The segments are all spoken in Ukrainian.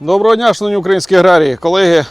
Доброго дня, шановні українські аграрії. Колеги,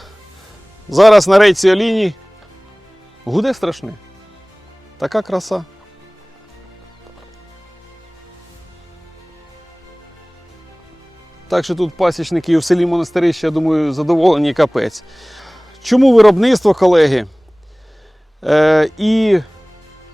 зараз на рейці олійній гуде страшне. Така краса. Так що тут пасічники в селі Монастирище, я думаю, задоволені капець. Чому виробництво, колеги? Е, і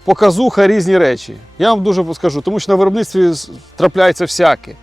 показуха різні речі. Я вам дуже скажу, тому що на виробництві трапляється всяке.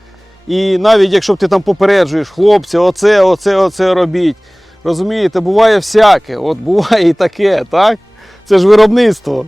І навіть якщо ти там попереджуєш, хлопці, оце, оце, оце робіть. Розумієте, буває всяке. От буває і таке, так? Це ж виробництво.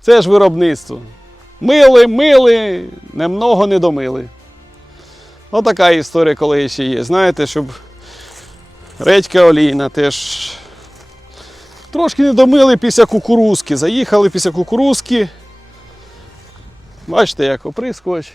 Це ж виробництво. Мили, мили, немного не домили. Отака історія, коли ще є. Знаєте, щоб редька олійна теж трошки не домили після кукурузки. Заїхали після кукурузки. Бачите, як оприскувач.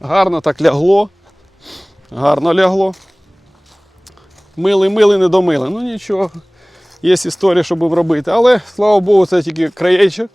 Гарно так лягло. Гарно лягло. Мили, мили, не домили. Ну нічого. Є історія, що будемо робити. Але, слава Богу, це тільки краєчок.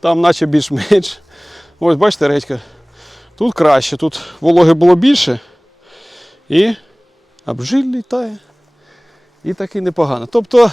Там наче більш-менш. Ось бачите, редька. Тут краще, тут вологи було більше. І обжиль літає. І таки непогано. Тобто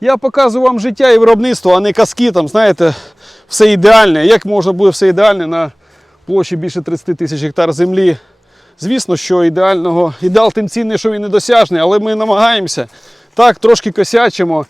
я показую вам життя і виробництво, а не казки, там, знаєте, все ідеальне. Як можна буде все ідеальне на площі більше 30 тисяч гектар землі? Звісно, що ідеального, ідеал тим цінний, що він недосяжний, але ми намагаємося. Так, трошки косячимо.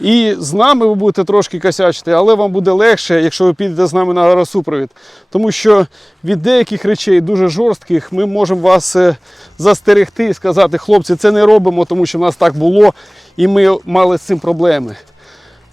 І з нами ви будете трошки косячити, але вам буде легше, якщо ви підете з нами на агросупровід. Тому що від деяких речей дуже жорстких ми можемо вас е, застерегти і сказати, хлопці, це не робимо, тому що в нас так було, і ми мали з цим проблеми.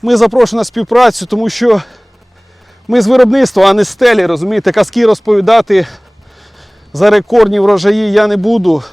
Ми запрошуємо на співпрацю, тому що ми з виробництва, а не з стелі, розумієте, казки розповідати за рекордні врожаї я не буду.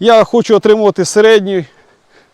Я хочу отримувати середню,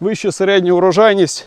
вищу середню урожайність.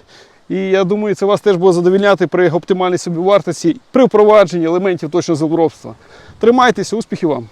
І я думаю, це вас теж буде задовільняти при оптимальній собівартості, при впровадженні елементів точного землеробства. Тримайтеся, успіхів вам!